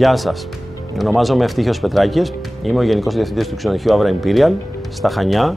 Γεια σας. Ονομάζομαι Ευτύχιος Πετράκης. Είμαι ο Γενικός Διευθυντής του ξενοδοχείου Avra Imperial στα Χανιά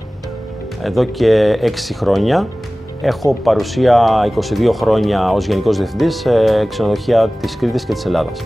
εδώ και 6 χρόνια. Έχω παρουσία 22 χρόνια ως Γενικός Διευθυντής σε ξενοδοχεία της Κρήτης και της Ελλάδας.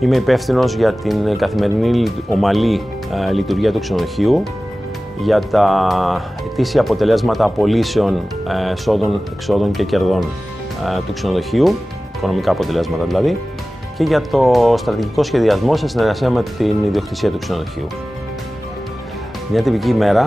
Είμαι υπεύθυνος για την καθημερινή ομαλή ε, λειτουργία του ξενοδοχείου, για τα ετήσια αποτελέσματα απολύσεων ε, εσόδων, εξόδων και κερδών ε, του ξενοδοχείου, οικονομικά αποτελέσματα δηλαδή, και για το στρατηγικό σχεδιασμό σε συνεργασία με την ιδιοκτησία του ξενοδοχείου. Μια τυπική ημέρα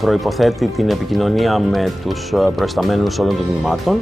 προϋποθέτει την επικοινωνία με τους προϊσταμένους όλων των τμήματων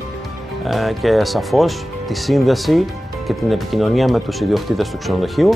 και σαφώς τη σύνδεση και την επικοινωνία με τους ιδιοκτήτες του ξενοδοχείου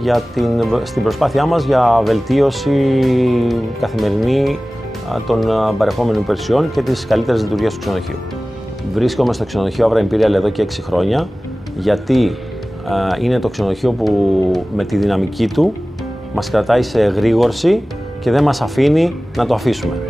για την, στην προσπάθειά μας για βελτίωση καθημερινή των παρεχόμενων υπηρεσιών και της καλύτερης λειτουργίας του ξενοδοχείου. Βρίσκομαι στο ξενοδοχείο Avra Imperial εδώ και 6 χρόνια, γιατί είναι το ξενοδοχείο που με τη δυναμική του μας κρατάει σε γρήγορση και δεν μας αφήνει να το αφήσουμε.